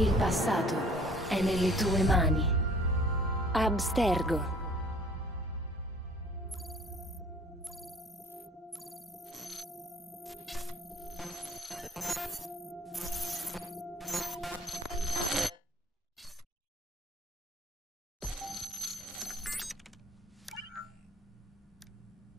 Il passato è nelle tue mani. Abstergo.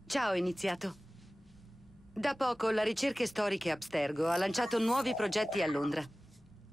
Ciao, iniziato. Da poco la Ricerche Storiche Abstergo ha lanciato nuovi progetti a Londra.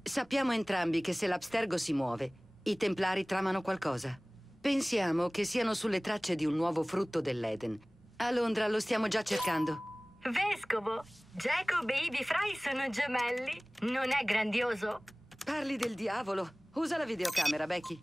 Sappiamo entrambi che se l'Abstergo si muove, i Templari tramano qualcosa. Pensiamo che siano sulle tracce di un nuovo frutto dell'Eden. A Londra lo stiamo già cercando. Vescovo, Jacob e Ivy Fry sono gemelli. Non è grandioso? Parli del diavolo. Usa la videocamera, Becky.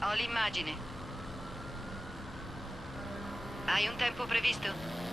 Ho l'immagine. Hai un tempo previsto?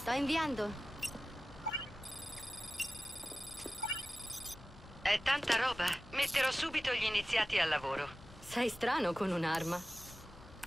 Sto inviando. È tanta roba. Metterò subito gli iniziati al lavoro. Sei strano con un'arma.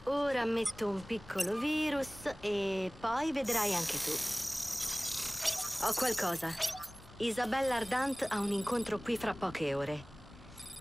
Ora metto un piccolo virus e poi vedrai anche tu. Ho qualcosa. Isabella Ardant ha un incontro qui fra poche ore.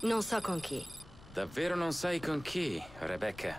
Non so con chi. Davvero non sai con chi, Rebecca?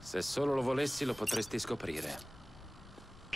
Se solo lo volessi lo potresti scoprire.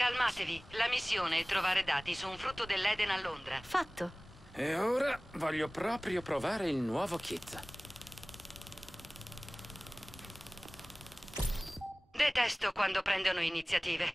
Calmatevi. La missione è trovare dati su un frutto dell'Eden a Londra. Fatto. E ora voglio proprio provare il nuovo kit. Detesto quando prendono iniziative.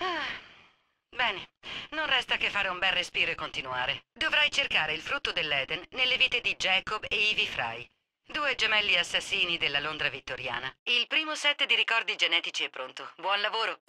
Ah, bene, non resta che fare un bel respiro e continuare. Dovrai cercare il frutto dell'Eden nelle vite di Jacob e Ivy Fry. Due gemelli assassini della Londra vittoriana. Il primo set di ricordi genetici è pronto. Buon lavoro!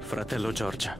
Fratello George,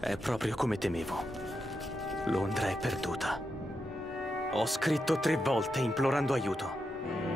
è proprio come temevo. Londra è perduta. Ho scritto tre volte implorando aiuto.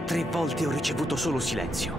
Tre volte ho ricevuto solo silenzio.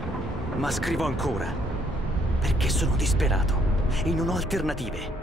Ma scrivo ancora. Perché sono disperato e non ho alternative.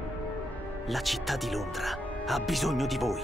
La città di Londra ha bisogno di voi.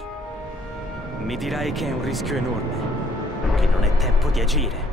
Mi dirai che è un rischio enorme, che non è tempo di agire.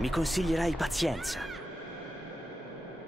Mi consiglierai pazienza.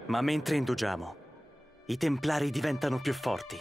Ma mentre indugiamo, i Templari diventano più forti.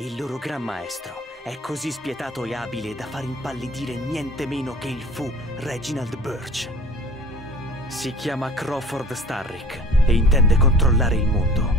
Il loro gran maestro è così spietato e abile da far impallidire niente meno che il fu Reginald Birch. Si chiama Crawford Starrick e intende controllare il mondo.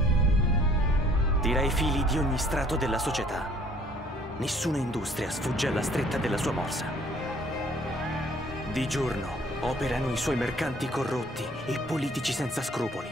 Tira i fili di ogni strato della società. Nessuna industria sfugge alla stretta della sua morsa. Di giorno operano i suoi mercanti corrotti e politici senza scrupoli.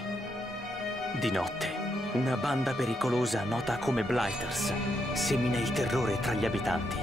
Di notte una banda pericolosa nota come Blighters semina il terrore tra gli abitanti.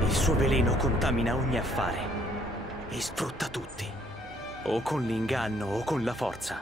Il suo veleno contamina ogni affare e sfrutta tutti, o con l'inganno o con la forza.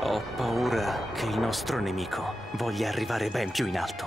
Ho paura che il nostro nemico voglia arrivare ben più in alto.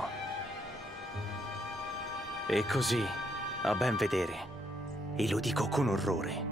E così, a ben vedere, e lo dico con orrore,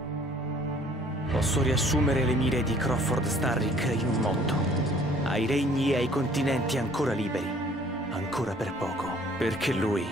Posso riassumere le mire di Crawford Starrick in un motto. Ai regni e ai continenti ancora liberi. Ancora per poco. Perché lui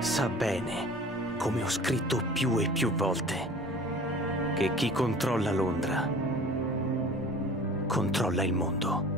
sa bene, come ho scritto più e più volte, che chi controlla Londra controlla il mondo.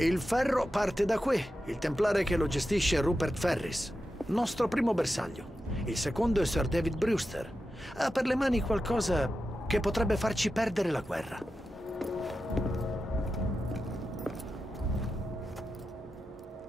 Il ferro parte da qui. Il templare che lo gestisce è Rupert Ferris, nostro primo bersaglio. Il secondo è Sir David Brewster. Ha per le mani qualcosa che potrebbe farci perdere la guerra.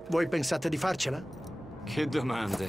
Voi pensate di farcela? Che domande.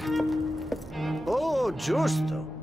Giusto.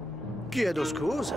Chiedo scusa.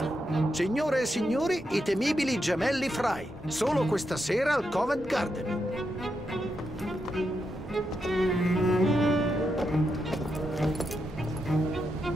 Signore e signori, i temibili gemelli Fry. Solo questa sera al Covent Garden.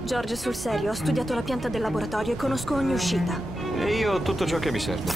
George, sul serio, ho studiato la pianta del laboratorio e conosco ogni uscita. E io ho tutto ciò che mi serve.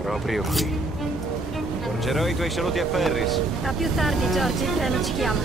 Proprio qui. Mangerò i tuoi saluti a Ferris. A più tardi, George, il treno ci chiama.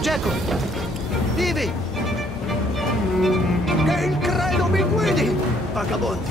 Jacob! Ivy! Che il credo mi guidi! Vagabondi!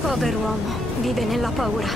Pover'uomo, vive nella paura.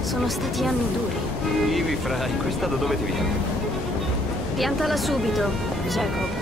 Sono stati anni duri. Ivi, Fry, questa da dove ti viene? Piantala subito, Jacob.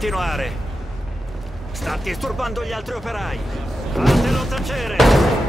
Continuare? Sta disturbando gli altri operai. Fatelo tacere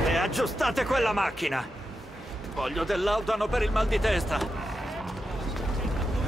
e aggiustate quella macchina. Voglio del laudano per il mal di testa.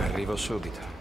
Arrivo subito.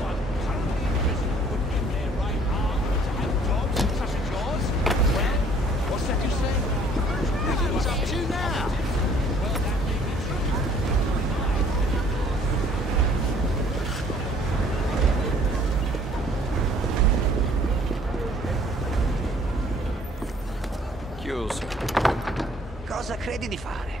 Credi di fare?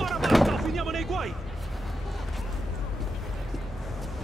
Ora basta, finiamo nei guai!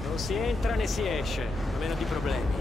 Non si entra né si esce, a meno di problemi.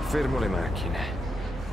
Fermo le macchine.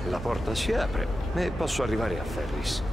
La porta si apre e posso arrivare a Ferris.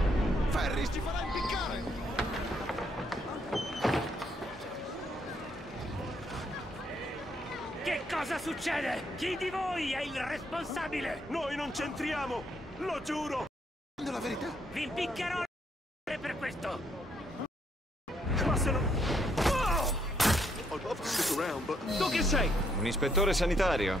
Direttore sanitario.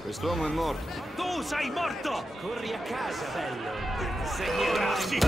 Quest'uomo è morto. Tu sei morto! Corri a casa, bello. Segnerà di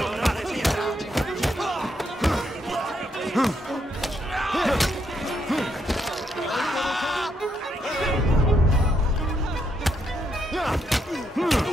pietà. Hmm.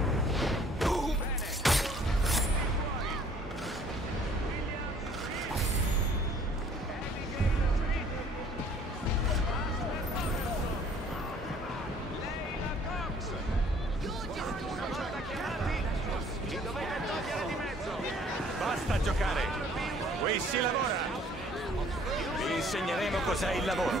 insegneremo cos'è il lavoro.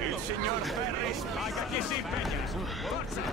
Il signor Ferris paga chi si impegna. Forza!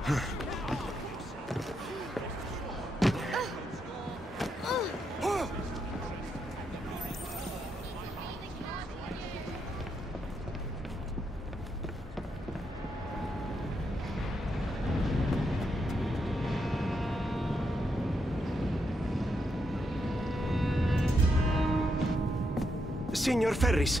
Signor Ferris,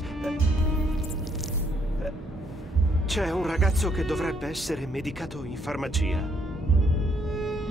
c'è un ragazzo che dovrebbe essere medicato in farmacia.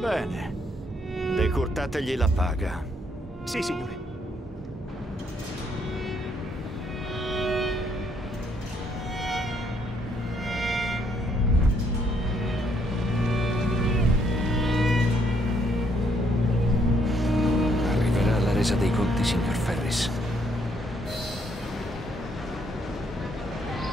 Bene. Decurtategli la paga. Sì, signore.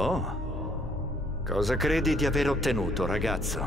Oh, cosa credi di aver ottenuto, ragazzo?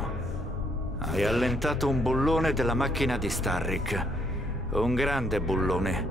Hai allentato un bullone della macchina di Starrick. Un grande bullone.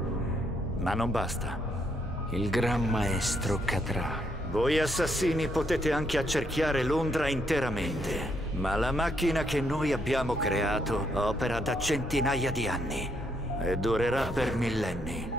Ma non basta. Il gran maestro cadrà. Voi assassini potete anche accerchiare Londra interamente, ma la macchina che noi abbiamo creato opera da centinaia di anni. e durerà per millenni.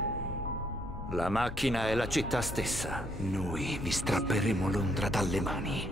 La macchina è la città stessa. Noi vi strapperemo Londra dalle mani.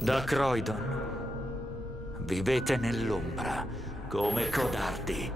Da Croydon vivete nell'ombra come codardi.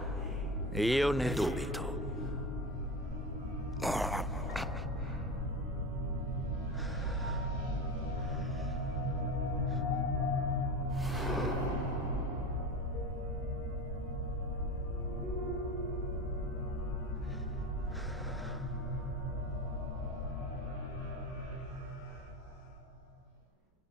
Io ne dubito.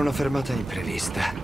Una fermata imprevista.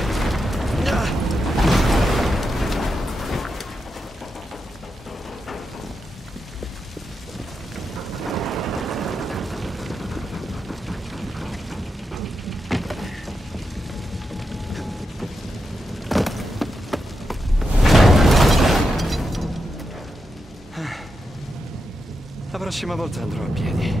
Prossima volta andrò a piedi.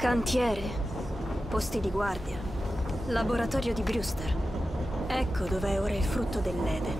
Cantiere, posti di guardia, laboratorio di Brewster. Ecco dov'è ora il frutto dell'Eden.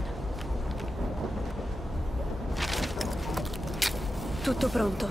Tutto pronto.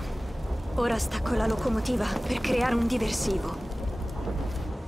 Ora stacco la locomotiva per creare un diversivo.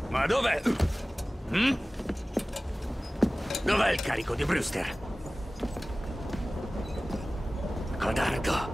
Ma dov'è? Mm? Dov'è il carico di Brewster? Codardo.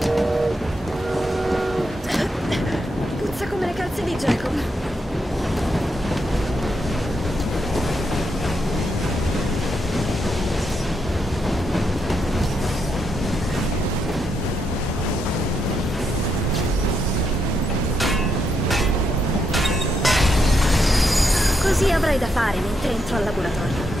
Fare mentre entro al laboratorio.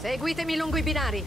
Seguitemi lungo i binari.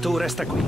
Tu resta qui,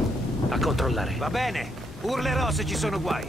a controllare. Va bene, urlerò se ci sono guai.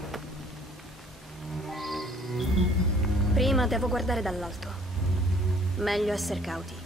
Prima devo guardare dall'alto. Meglio essere cauti.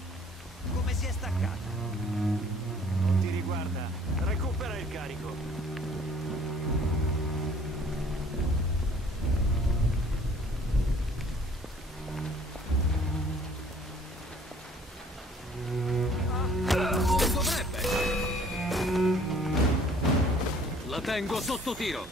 Tengo sotto tiro.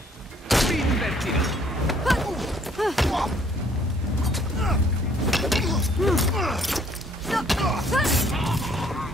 Mi divertirà. Is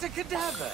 that a cadaver?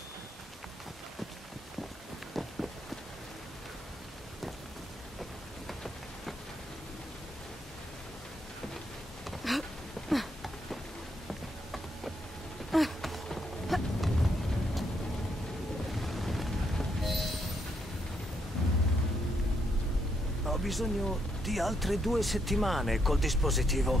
Ho bisogno di altre due settimane col dispositivo.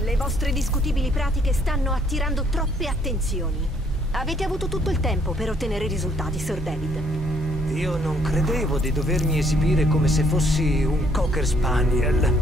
Le vostre discutibili pratiche stanno attirando troppe attenzioni. Avete avuto tutto il tempo per ottenere risultati, Sir David. Io non credevo di dovermi esibire come se fossi un Cocker Spaniel.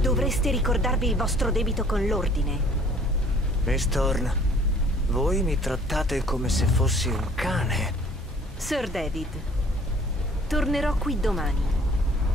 Dovreste ricordarvi il vostro debito con l'ordine. Miss Thorne, voi mi trattate come se fossi un cane. Sir David, tornerò qui domani.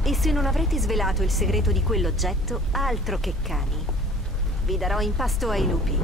E se non avrete svelato il segreto di quell'oggetto, altro che cani. Vi darò in pasto ai lupi.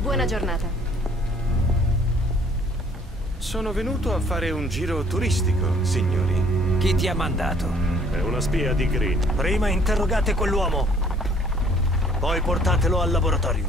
Buona giornata. Sono venuto a fare un giro turistico, signori. Chi ti ha mandato? È una spia di Green. Prima interrogate quell'uomo. Poi portatelo al laboratorio.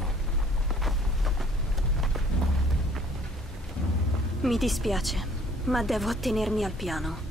Mi dispiace, ma devo attenermi al piano.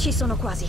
Ci sono quasi.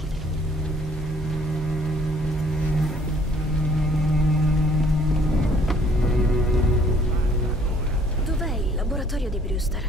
Dov'è il laboratorio di Brewster?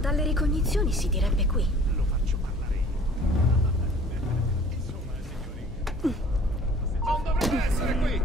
Dalle ricognizioni si direbbe qui. Lo faccio parlare io. Non dovrebbe essere qui!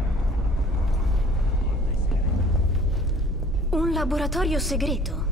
Un laboratorio segreto.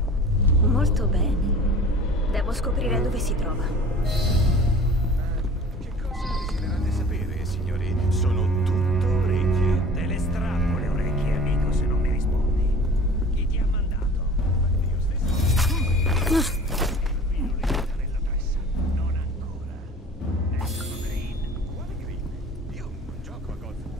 Molto bene. Devo scoprire dove si trova.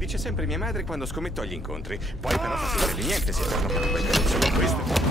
Dice sempre mia madre quando scommetto agli incontri. Poi però si vede niente se torno con quel solo questo.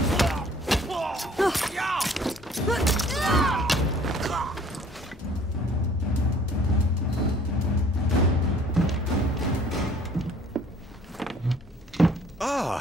Oh,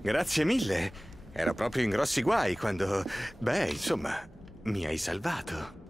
grazie mille. Ero proprio in grossi guai quando... Beh, insomma, mi hai salvato.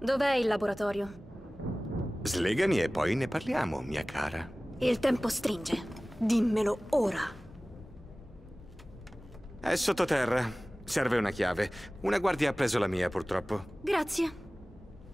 Dov'è il laboratorio? Slegami e poi ne parliamo, mia cara. Il tempo stringe. Dimmelo ora. È sottoterra. Serve una chiave. Una guardia ha preso la mia, purtroppo. Grazie.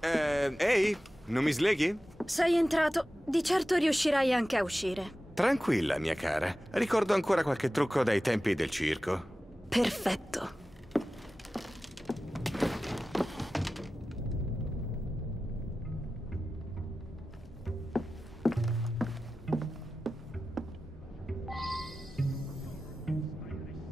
Eh, ehi, non mi sleghi? Sei entrato. Di certo riuscirai anche a uscire. Tranquilla, mia cara. Ricordo ancora qualche trucco dai tempi del circo. Perfetto.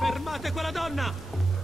Fermate quella donna!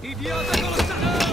Idiota colossale!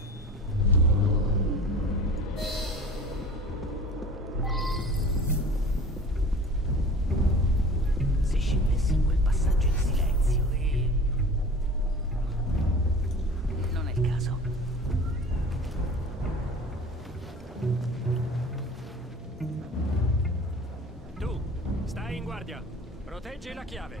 Proteggi la chiave.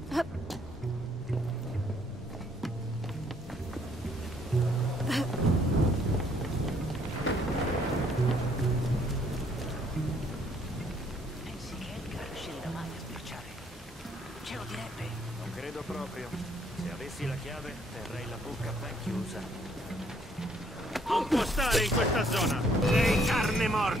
Sei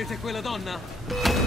Vedete quella donna?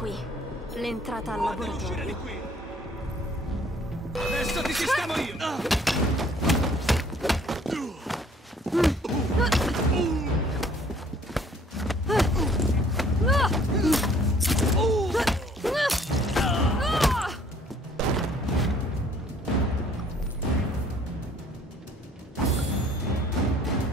Qui. L'entrata al laboratorio. Adesso ti sistemo io!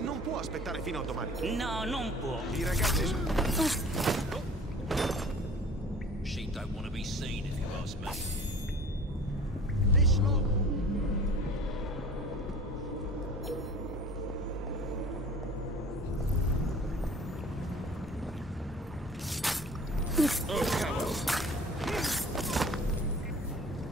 Non può aspettare fino a domani. No, non può. I ragazzi sono...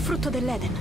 Il frutto dell'Eden.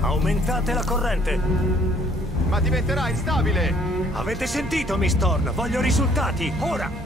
Aumentate la corrente! Ma diventerà instabile! Avete sentito, Miss Thorne? Voglio risultati, ora!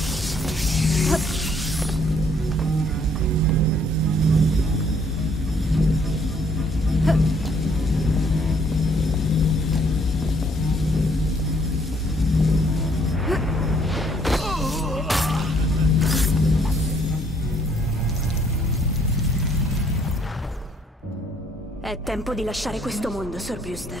È tempo di lasciare questo mondo, Sir Brewster.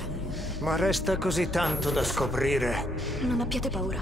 Ma resta così tanto da scoprire. Non abbiate paura.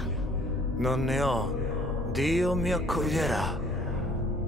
Non ne ho. Dio mi accoglierà.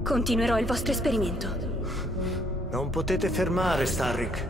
Continuerò il vostro esperimento. Non potete fermare Starrick.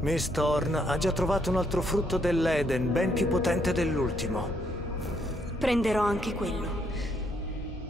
Miss Thorne ha già trovato un altro frutto dell'Eden, ben più potente dell'ultimo. Prenderò anche quello.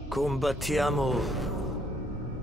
Combattiamo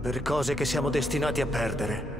per cose che siamo destinati a perdere.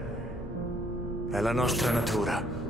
È la nostra natura.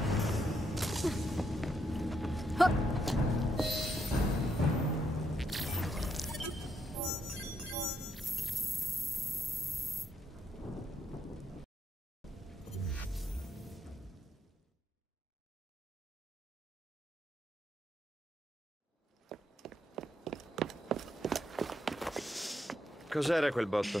Cos'era quel botto?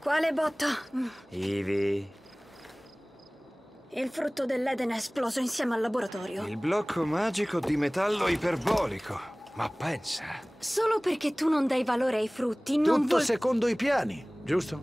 Quale botto? Ivi. Il frutto dell'Eden è esploso insieme al laboratorio. Il blocco magico di metallo iperbolico. Ma pensa. Solo perché tu non dai valore ai frutti, non Tutto secondo i piani, giusto?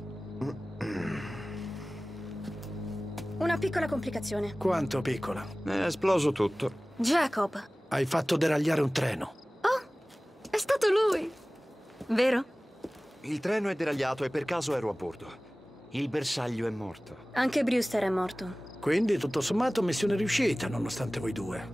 Una piccola complicazione. Quanto piccola. È esploso tutto. Jacob, Hai fatto deragliare un treno. è stato lui. Vero? Il treno è deragliato e per caso ero a bordo. Il bersaglio è morto. Anche Brewster è morto. Quindi, tutto sommato, missione riuscita, nonostante voi due.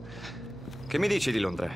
Che mi dici di Londra?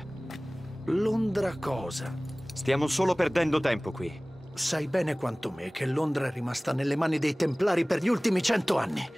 Londra cosa? Stiamo solo perdendo tempo qui. Sai bene quanto me che Londra è rimasta nelle mani dei Templari per gli ultimi cento anni.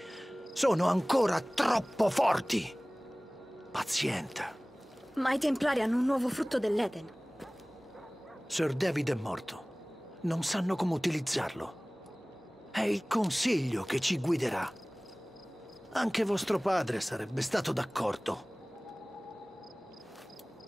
Sono ancora troppo forti. Pazienta. Ma i Templari hanno un nuovo frutto dell'Eden. Sir David è morto. Non sanno come utilizzarlo. È il Consiglio che ci guiderà. Anche vostro padre sarebbe stato d'accordo.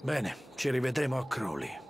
Bene, ci rivedremo a Crowley.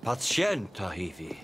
Pazienta, Ivy.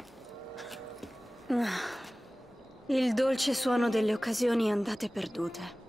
Ah, Il dolce suono delle occasioni andate perdute.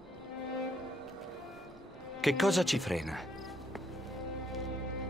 Che cosa ci frena?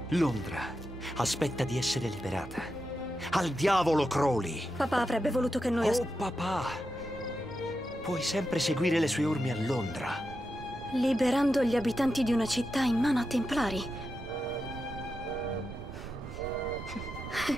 Londra aspetta di essere liberata. Al diavolo, Crowley! Papà avrebbe voluto che noi... Oh, papà! Puoi sempre seguire le sue orme a Londra. Liberando gli abitanti di una città in mano a Templari.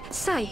Sai,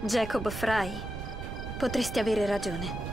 Jacob Fry, potresti avere ragione.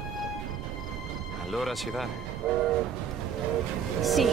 Allora si va. Sì,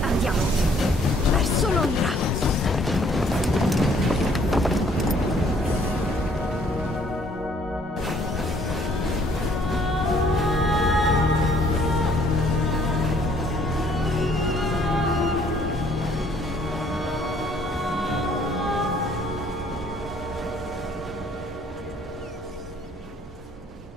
andiamo. Verso Londra.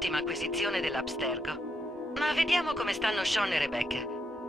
Dell'ultima acquisizione dell'Abstergo. Ma vediamo come stanno Sean e Rebecca.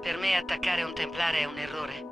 Per me attaccare un templare è un errore.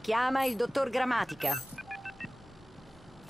Chiama il dottor Grammatica.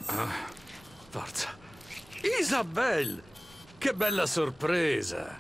Ah, forza. Isabelle! Che bella sorpresa!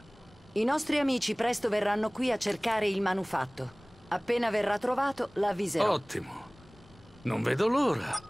I nostri amici presto verranno qui a cercare il manufatto. Appena verrà trovato, l'avviserò. Ottimo. Non vedo l'ora.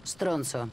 Stronzo.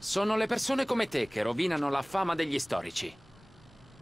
Sono le persone come te che rovinano la fama degli storici.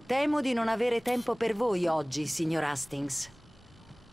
Temo di non avere tempo per voi oggi, signor Hastings.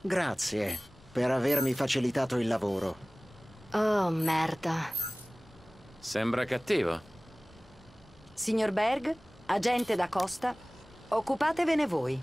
Grazie per avermi facilitato il lavoro. Oh, merda. Sembra cattivo. Signor Berg, agente da Costa, occupatevene voi.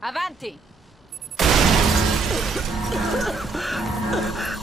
Avanti!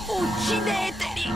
Uccideteli!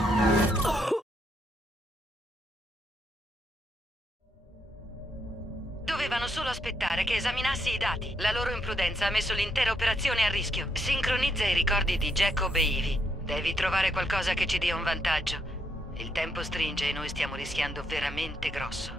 Dovevano solo aspettare che esaminassi i dati. La loro imprudenza ha messo l'intera operazione a rischio. Sincronizza i ricordi di Jacob e Ivy. Devi trovare qualcosa che ci dia un vantaggio. Il tempo stringe e noi stiamo rischiando veramente grosso.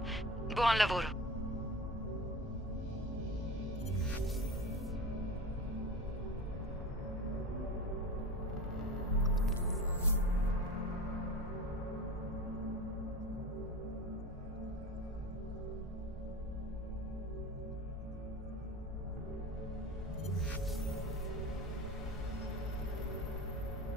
Buon lavoro.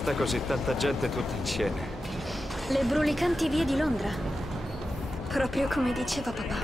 Vista così tanta gente tutta insieme. Le brulicanti vie di Londra. Proprio come diceva papà.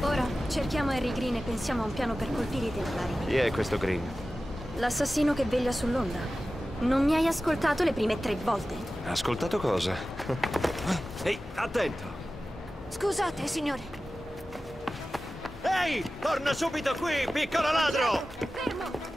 Ora cerchiamo Harry Green e pensiamo a un piano per colpire i templari. Chi è questo Green? L'assassino che veglia su Londra. Non mi hai ascoltato le prime tre volte. Ascoltato cosa? Ehi, attento! Scusate, signore. Ehi, torna subito qui, piccolo ladro! Fermo!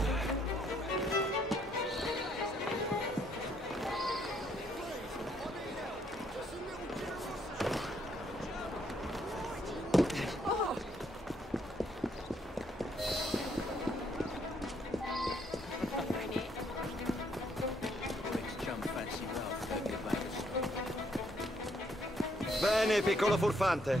Bene, piccolo furfante.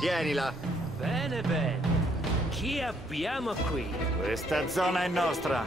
Tienila. Bene, bene. Chi abbiamo qui? Questa zona è nostra.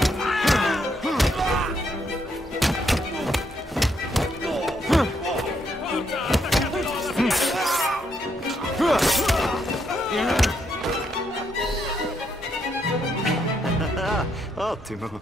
Ottimo.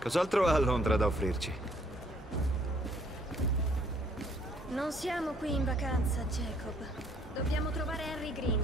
Cos'altro ha Londra da offrirci? Non siamo qui in vacanza, Jacob. Dobbiamo trovare Harry Green.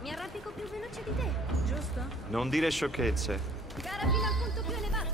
Mi arrampico più veloce di te, giusto? Non dire sciocchezze. Gara fino al punto più elevato.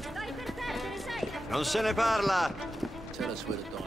Stai per perdere, sai? Non se ne parla! Tell us where the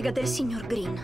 bottega del signor Green?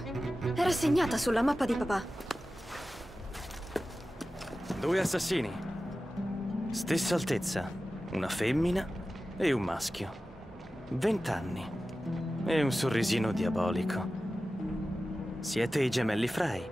Era segnata sulla mappa di papà. Due assassini. Stessa altezza. Una femmina e un maschio. Vent'anni. E un sorrisino diabolico. Siete i gemelli Fry.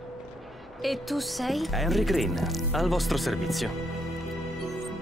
E tu sei? Henry Green, al vostro servizio.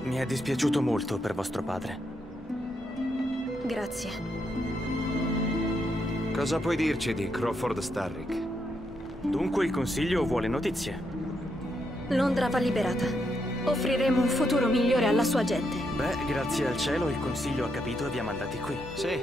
Mi è dispiaciuto molto per vostro padre. Grazie. Cosa puoi dirci di Crawford Starrick? Dunque il consiglio vuole notizie. Londra va liberata. Offriremo un futuro migliore alla sua gente. Beh, grazie al cielo il consiglio ha capito e vi ha mandati qui. Sì.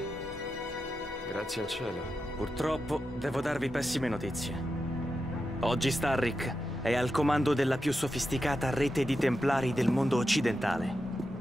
Grazie al cielo. Purtroppo devo darvi pessime notizie. Oggi Starrick è al comando della più sofisticata rete di templari del mondo occidentale.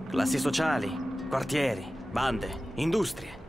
Classi sociali, quartieri, bande, industrie.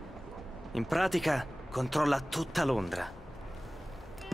In pratica controlla tutta Londra.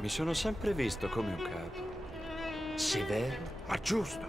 Mi sono sempre visto come un capo. Severo, ma giusto.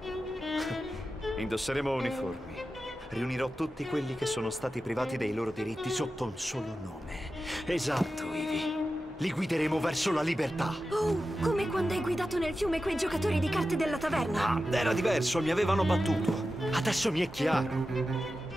Indosseremo uniformi. Riunirò tutti quelli che sono stati privati dei loro diritti sotto un solo nome. Esatto, Ivi. Li guideremo verso la libertà. Oh, come quando hai guidato nel fiume quei giocatori di carte della taverna. Ah, era diverso, mi avevano battuto. Adesso mi è chiaro.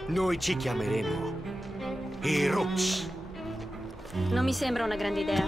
Noi ci chiameremo i Rooks. Non mi sembra una grande idea.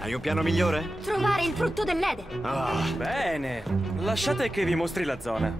Hai un piano migliore? Trovare il frutto dell'Eden. Ah, Bene, lasciate che vi mostri la zona.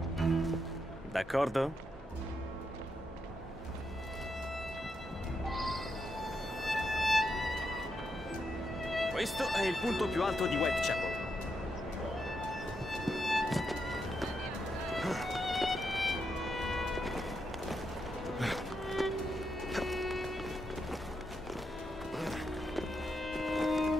D'accordo? Questo è il punto più alto di Whitechapel.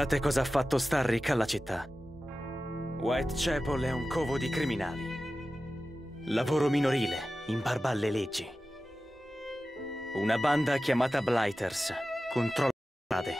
Guardate cosa ha fatto Starrick alla città. Whitechapel è un covo di criminali. Lavoro minorile, in barba alle leggi. Una banda chiamata Blighters controlla strade.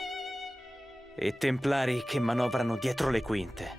E templari che manovrano dietro le quinte.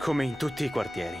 Come in tutti i quartieri.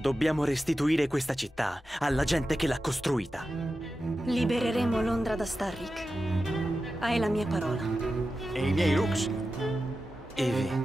Dobbiamo restituire questa città alla gente che l'ha costruita. Libereremo Londra da Starrick. Hai la mia parola. E i miei Rooks? Evie,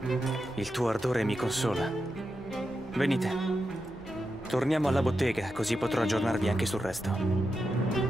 il tuo ardore mi consola. Venite. Torniamo alla bottega, così potrò aggiornarvi anche sul resto.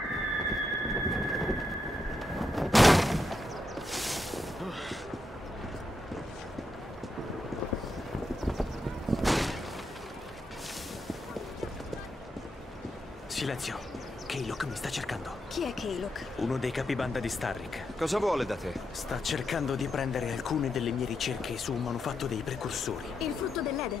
Capibanda di Starrick. Cosa vuole da te? Sta cercando di prendere alcune delle mie ricerche su un manufatto dei precursori. Il frutto dell'Eden.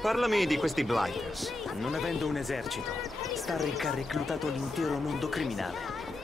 Parlami di questi Blighters. Non avendo un esercito, Starrick ha reclutato l'intero mondo criminale.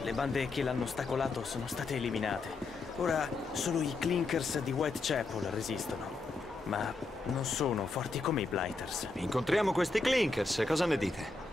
Le bande che l'hanno ostacolato sono state eliminate. Ora solo i Clinkers di Whitechapel resistono. Ma non sono forti come i Blighters. Incontriamo questi Clinkers, cosa ne dite?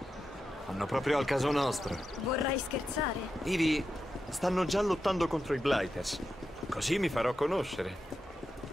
Fanno proprio al caso nostro. Vorrai scherzare? Ivi, stanno già lottando contro i Blighters. Così mi farò conoscere.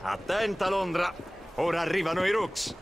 Attenta, Londra! Ora arrivano i Rooks!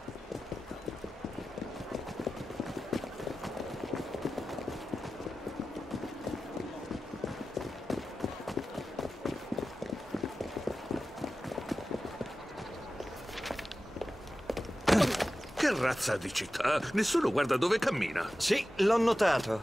Che razza di città? Nessuno guarda dove cammina. Sì, l'ho notato.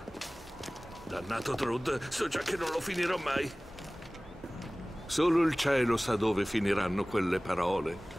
Dannato Trud, so già che non lo finirò mai. Solo il cielo sa dove finiranno quelle parole.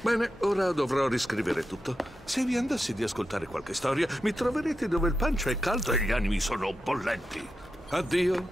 Bene, ora dovrò riscrivere tutto. Se vi andassi di ascoltare qualche storia, mi troverete dove il pancio è caldo e gli animi sono bollenti. Addio.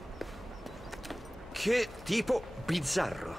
Che tipo bizzarro.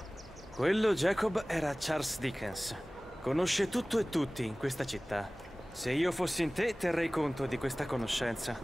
Quello Jacob era Charles Dickens. Conosce tutto e tutti in questa città. Se io fossi in te, terrei conto di questa conoscenza.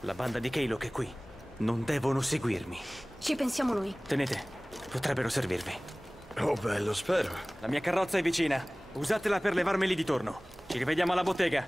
La banda di Keylok è qui. Non devono seguirmi. Ci pensiamo noi. Tenete, potrebbero servirvi. Oh, bello, spero. La mia carrozza è vicina. Usatela per levarmeli di torno. Ci rivediamo alla bottega.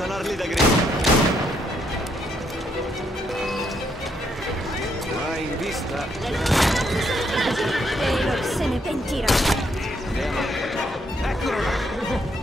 Allontanarli da Green. Mai in vista. Keylok se ne pentirà. Eccolo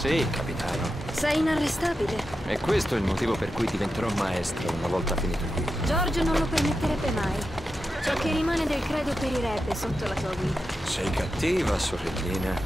Sì, capitano. Sei inarrestabile. E questo è il motivo per cui diventerò maestro una volta finito qui. Giorgio non lo permetterebbe mai. Ciò che rimane del credo perirebbe sotto la tua guida. Sei cattiva, sorellina.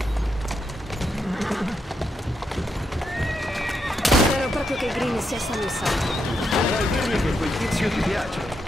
Spero proprio che Green sia sano e salvo. Vorrai dirmi che quel tizio ti piace.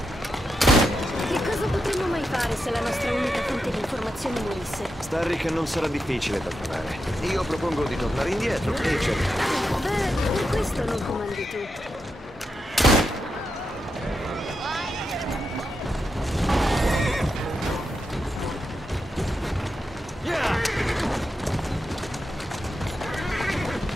Che cosa potremmo mai fare se la nostra unica fonte di informazioni morisse? Starrick non sarà difficile da trovare. Io propongo di tornare indietro e cercare. Beh, per questo non comandi tu.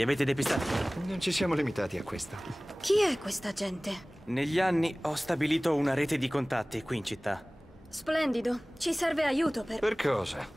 Li avete depistati? Non ci siamo limitati a questo. Chi è questa gente? Negli anni ho stabilito una rete di contatti qui in città. Splendido. Ci serve aiuto per... Per cosa?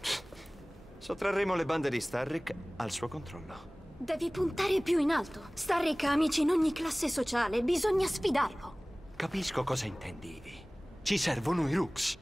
Sottrarremo le bande di Starrick al suo controllo. Devi puntare più in alto. Starrick ha amici in ogni classe sociale. Bisogna sfidarlo. Capisco cosa intendi, Ivy. Ci servono i Rooks.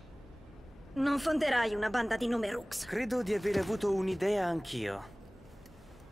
Non fonderai una banda di nome Rooks. Credo di aver avuto un'idea anch'io.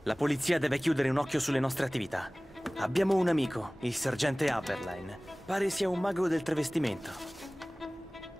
La polizia deve chiudere un occhio sulle nostre attività. Abbiamo un amico, il sergente Aberline. Pare sia un mago del travestimento.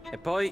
E poi...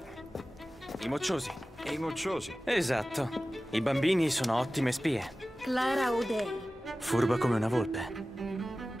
i mocciosi. E i mocciosi? Esatto. I bambini sono ottime spie. Clara O'Day. Furba come una volpe.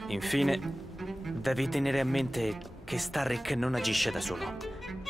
Infine, devi tenere a mente che Starrick non agisce da solo.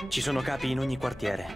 Ci sono capi in ogni quartiere.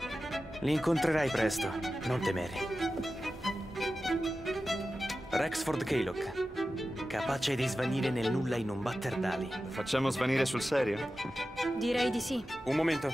Li incontrerai presto, non temere. Rexford Kaylock, capace di svanire nel nulla in un batter d'ali. Lo facciamo svanire sul serio? Direi di sì. Un momento.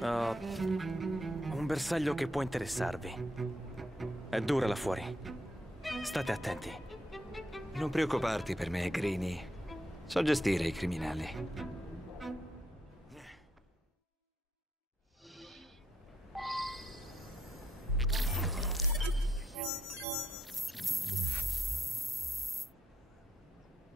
Ho un bersaglio che può interessarvi. È dura là fuori. State attenti. Non preoccuparti per me, Greeny. So gestire i criminali.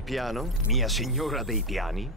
Il piano, mia signora dei piani?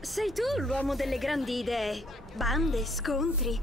Sei tu l'uomo delle grandi idee. Bande, scontri,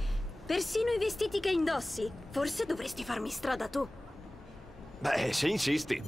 persino i vestiti che indossi. Forse dovresti farmi strada tu. Beh, se insisti.